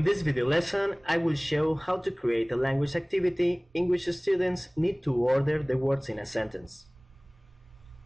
In this video lesson, I will show how to create a language activity in which students need to order the words in a sentence.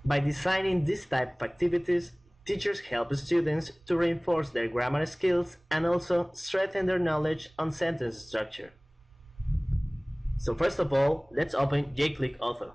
By designing this type of activities, teachers help students to reinforce their grammar skills and also strengthen their knowledge on sentence structure. So first of all, let's open JClic Author.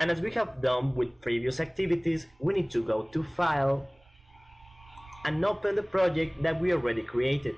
And as we have done with previous activities, we need to go to File and open the project that we already created.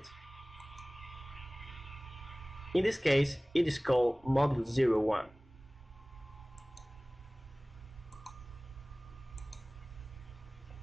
In this case, it is called model 01.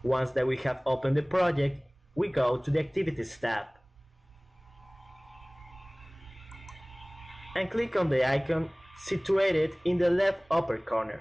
Once that we have opened the project, we go to the Activities tab and click on the icon situated in the left upper corner.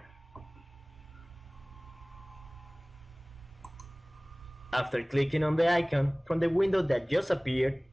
After clicking on the icon from the window that just appeared,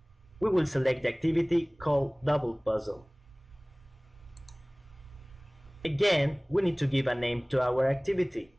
we will select the activity called Double Puzzle. Again, we need to give a name to our activity.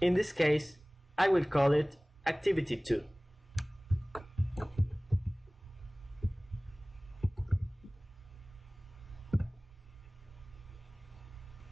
In this case, I will call it Activity 2.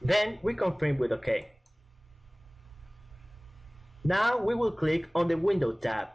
Then we confirm with OK. Now we will click on the Window tab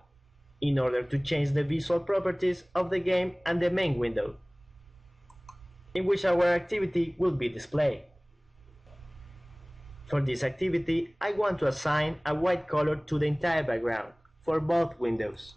in order to change the visual properties of the game and the main window, in which our activity will be displayed. For this activity, I want to assign a white color to the entire background for both windows.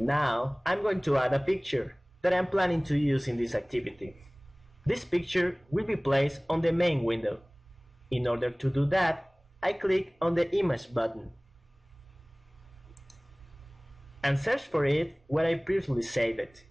Now, I'm going to add a picture that I'm planning to use in this activity. This picture will be placed on the main window. In order to do that, I click on the Image button and search for it where I previously saved it.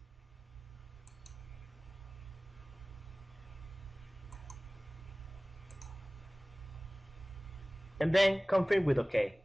And then confirm with OK.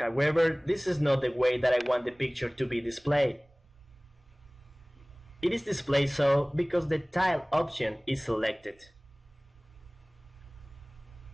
However, this is not the way that I want the picture to be displayed. It is displayed so because the tile option is selected.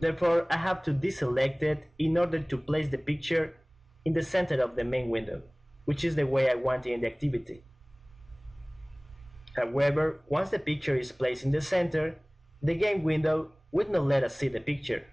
Therefore, I have to deselect it in order to place the picture in the center of the main window, which is the way I want it in the activity. However, once the picture is placed in the center, the game window would not let us see the picture.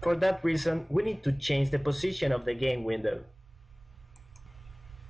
For that reason, we need to change the position of the game window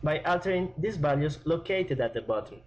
by altering these values located at the bottom.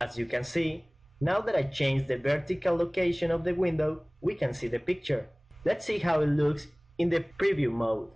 As you can see, now that I changed the vertical location of the window, we can see the picture. Let's see how it looks in the preview mode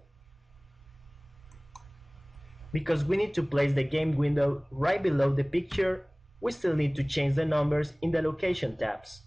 because we need to place the game window right below the picture, we still need to change the numbers in the location tabs.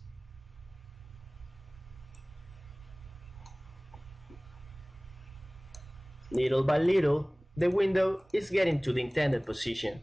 Little by little, the window is getting to the intended position.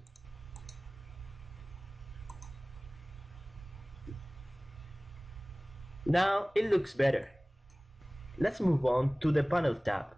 Now it looks better. Let's move on to the panel tab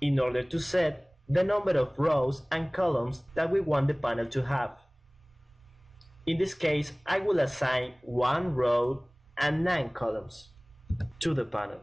in order to set the number of rows and columns that we want the panel to have. In this case, I will assign one row and nine columns to the panel.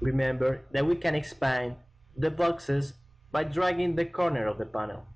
Remember that we can expand the boxes by dragging the corner of the panel.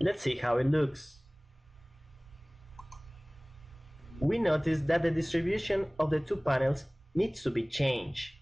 Let's see how it looks. We notice that the distribution of the two panels needs to be changed.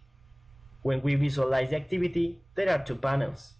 When we visualize the activity, there are two panels.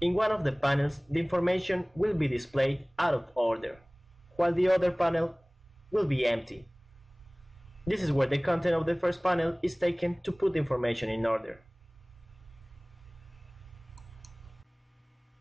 In one of the panels, the information will be displayed out of order, while the other panel will be empty. This is where the content of the first panel is taken to put information in order.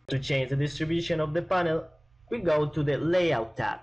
To change the distribution of the panel, we go to the Layout tab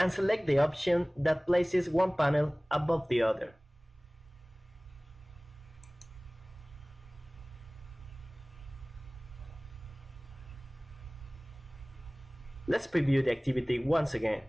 and select the option that places one panel above the other. Let's preview the activity once again.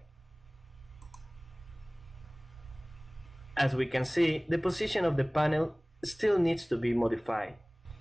As we can see, the position of the panel still needs to be modified.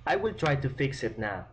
I will try to fix it now.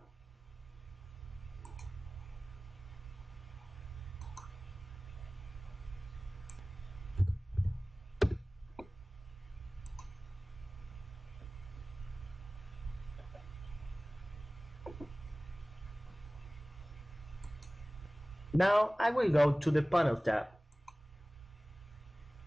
Now I will go to the panel tab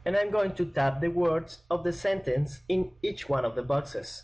and I'm going to tap the words of the sentence in each one of the boxes.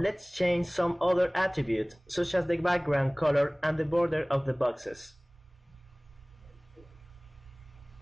Let's change some other attributes, such as the background color and the border of the boxes.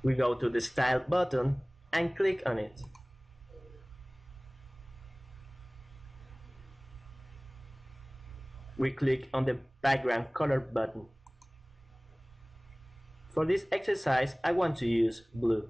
We go to the Style button and click on it. We click on the background color button. For this exercise, I want to use blue.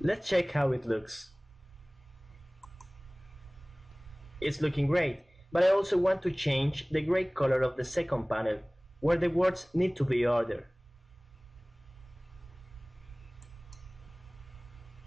Let's check how it looks. It's looking great, but I also want to change the gray color of the second panel, where the words need to be ordered.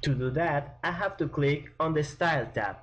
To do that, I have to click on the Style tab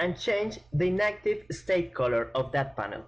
and change the inactive state color of that panel.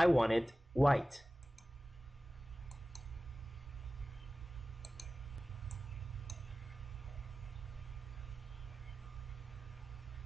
I want it white.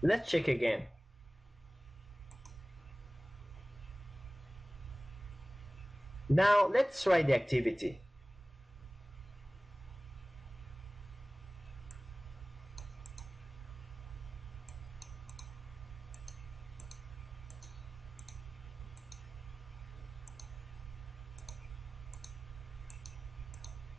Let's check again. Now let's try the activity.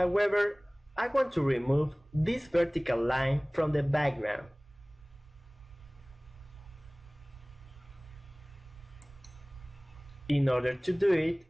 However, I want to remove this vertical line from the background. In order to do it,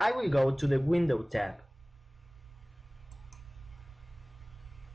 I will go to the Window tab.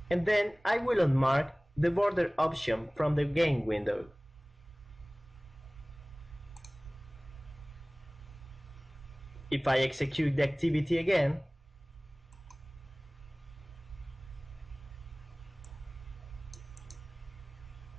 And then I will unmark the border option from the Game window. If I execute the activity again,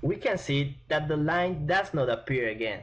we can see that the line does not appear again.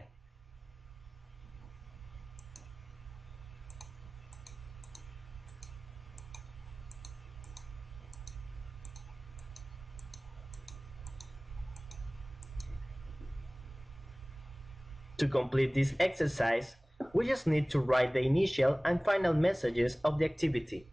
To complete this exercise, we just need to write the initial and final messages of the activity.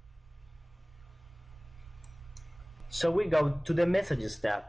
So we go to the Messages tab.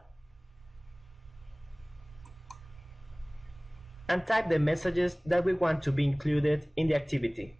And type the messages that we want to be included in the activity.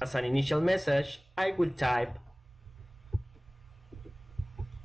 As an initial message, I will type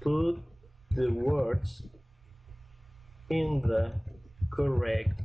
put the words in the correct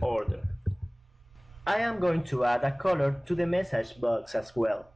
order. I am going to add a color to the message box as well.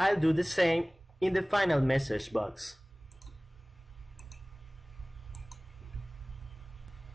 I'll do the same in the final message box.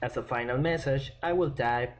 As a final message, I will type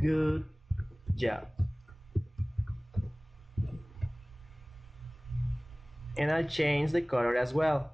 Good job. And I'll change the color as well.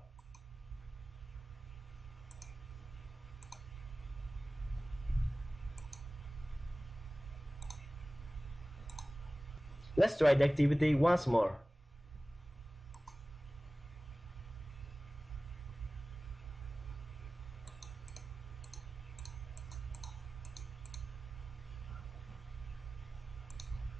Let's try the activity once more.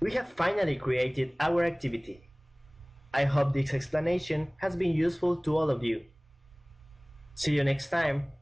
We have finally created our activity. I hope this explanation has been useful to all of you. See you next time.